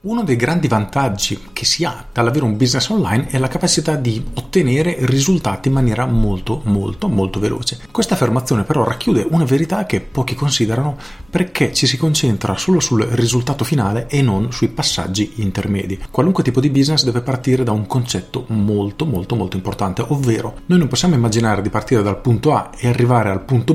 Uno dei grandi vantaggi che si ha dall'avere un business online è la capacità di ottenere risultati in maniera molto molto molto veloce. Questa affermazione però racchiude una verità che pochi considerano perché ci si concentra solo sul risultato finale e non sui passaggi intermedi. Qualunque tipo di business deve partire da un concetto molto molto molto importante, ovvero noi non possiamo immaginare di partire dal punto A e arrivare al punto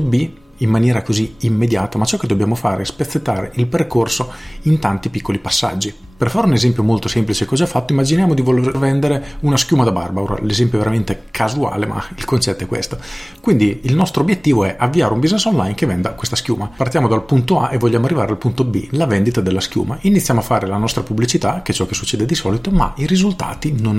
B in maniera così immediata, ma ciò che dobbiamo fare è spezzettare il percorso in tanti piccoli passaggi. Per fare un esempio molto semplice ho già fatto, immaginiamo di voler vendere una schiuma da barba. Ora, l'esempio è veramente casuale, ma il concetto è questo. Quindi il nostro obiettivo è avviare un business online che venda questa schiuma. Partiamo dal punto A e vogliamo arrivare al punto B, la vendita della schiuma. Iniziamo a fare la nostra pubblicità, che è ciò che succede di solito, ma i risultati non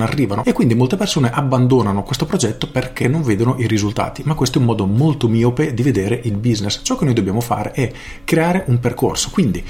arrivano. E quindi molte persone abbandonano questo progetto perché non vedono i risultati. Ma questo è un modo molto miope di vedere il business. Ciò che noi dobbiamo fare è creare un percorso. Quindi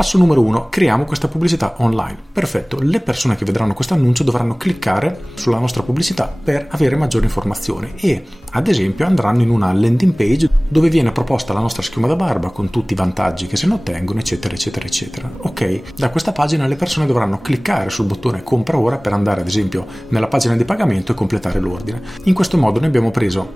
Passo numero uno, creiamo questa pubblicità online. Perfetto, le persone che vedranno questo annuncio dovranno cliccare sulla nostra pubblicità per avere maggiori informazioni e ad esempio andranno in una landing page dove viene proposta la nostra schiuma da barba con tutti i vantaggi che se ne ottengono, eccetera, eccetera, eccetera. Ok, da questa pagina le persone dovranno cliccare sul bottone compra ora per andare ad esempio nella pagina di pagamento e completare l'ordine. In questo modo noi abbiamo preso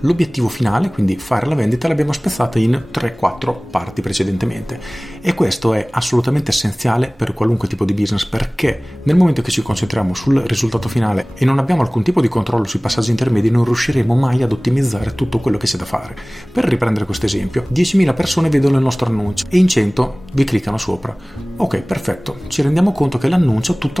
l'obiettivo finale, quindi fare la vendita, l'abbiamo spezzata in 3-4 parti precedentemente e questo è assolutamente assolutamente essenziale per qualunque tipo di business perché nel momento che ci concentriamo sul risultato finale e non abbiamo alcun tipo di controllo sui passaggi intermedi non riusciremo mai ad ottimizzare tutto quello che c'è da fare. Per riprendere questo esempio, 10.000 persone vedono il nostro annuncio e in 100 vi cliccano sopra. Ok, perfetto, ci rendiamo conto che l'annuncio tutto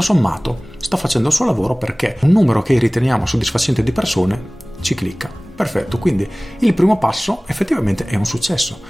sommato sta facendo il suo lavoro perché un numero che riteniamo soddisfacente di persone ci clicca. Perfetto, quindi il primo passo effettivamente è un successo.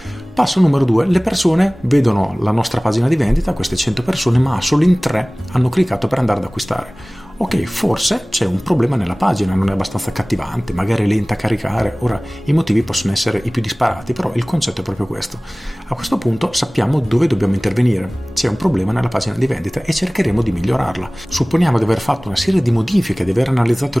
Passo numero due, le persone vedono la nostra pagina di vendita, queste 100 persone, ma solo in tre hanno cliccato per andare ad acquistare ok, forse c'è un problema nella pagina, non è abbastanza accattivante, magari è lenta a caricare. Ora, i motivi possono essere i più disparati, però il concetto è proprio questo. A questo punto sappiamo dove dobbiamo intervenire. C'è un problema nella pagina di vendita e cercheremo di migliorarla. Supponiamo di aver fatto una serie di modifiche, di aver analizzato i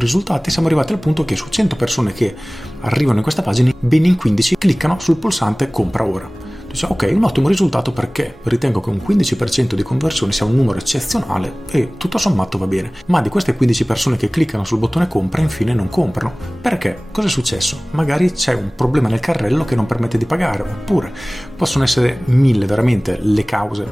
risultati, siamo arrivati al punto che su 100 persone che arrivano in questa pagina, ben in 15 cliccano sul pulsante compra ora. Dice, ok, un ottimo risultato perché ritengo che un 15% di conversione sia un numero eccezionale e tutto sommato va bene. Ma di queste 15 persone che cliccano sul bottone compra, infine non comprano. Perché? Cosa è successo? Magari c'è un problema nel carrello che non permette di pagare, oppure possono essere mille veramente le cause.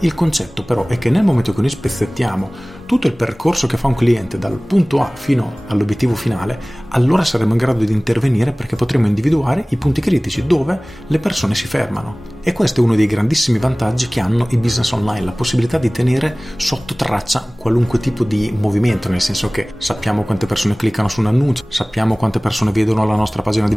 Il concetto però è che nel momento che noi spezzettiamo tutto il percorso che fa un cliente dal punto A fino all'obiettivo finale, allora saremo in grado di intervenire perché potremo individuare i punti critici dove le persone si fermano. E questo è uno dei grandissimi vantaggi che hanno i business online, la possibilità di tenere sotto traccia qualunque tipo di movimento, nel senso che sappiamo quante persone cliccano su un annuncio, sappiamo quante persone vedono la nostra pagina di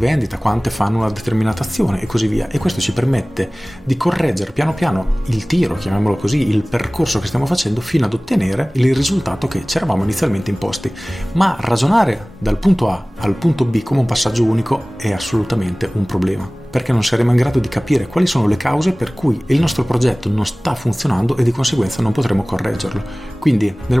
vendita, quante fanno una determinata azione e così via. E questo ci permette di correggere piano piano il tiro, chiamiamolo così, il percorso che stiamo facendo fino ad ottenere il risultato che ci eravamo inizialmente imposti. Ma ragionare dal punto A al punto B come un passaggio unico è assolutamente un problema, perché non saremo in grado di capire quali sono le cause per cui il nostro progetto non sta funzionando e di conseguenza non potremo correggerlo. Quindi nel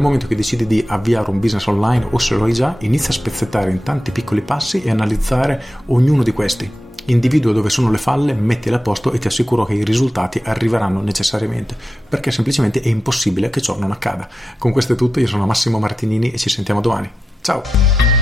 momento che decidi di avviare un business online o se lo hai già, inizia a spezzettare in tanti piccoli passi e analizzare ognuno di questi Individua dove sono le falle, mettile a posto e ti assicuro che i risultati arriveranno necessariamente, perché semplicemente è impossibile che ciò non accada. Con questo è tutto, io sono Massimo Martinini e ci sentiamo domani. Ciao!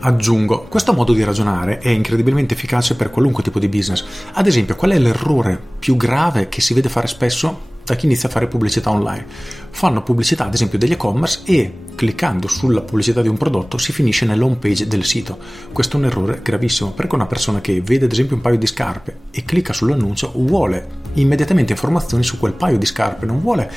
Aggiungo, questo modo di ragionare è incredibilmente efficace per qualunque tipo di business. Ad esempio, qual è l'errore più grave che si vede fare spesso da chi inizia a fare pubblicità online. Fanno pubblicità, ad esempio, degli e-commerce e cliccando sulla pubblicità di un prodotto si finisce nell'home page del sito. Questo è un errore gravissimo perché una persona che vede ad esempio un paio di scarpe e clicca sull'annuncio vuole immediatamente informazioni su quel paio di scarpe, non vuole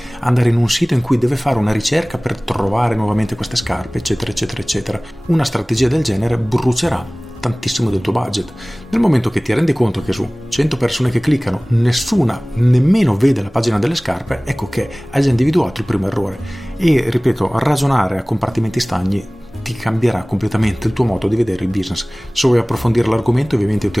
andare in un sito in cui deve fare una ricerca per trovare nuovamente queste scarpe, eccetera, eccetera, eccetera. Una strategia del genere brucerà tantissimo del tuo budget. Nel momento che ti rendi conto che su 100 persone che cliccano nessuna nemmeno vede la pagina delle scarpe, ecco che hai già individuato il primo errore. E ripeto, ragionare a compartimenti stagni ti cambierà completamente il tuo modo di vedere il business. Se vuoi approfondire l'argomento, ovviamente io ti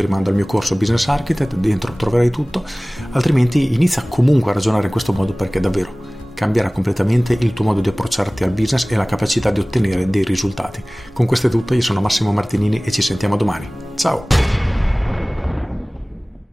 rimando al mio corso Business Architect, dentro troverai tutto, altrimenti inizia comunque a ragionare in questo modo perché davvero cambierà completamente il tuo modo di approcciarti al business e la capacità di ottenere dei risultati. Con questo è tutto, io sono Massimo Martinini e ci sentiamo domani. Ciao!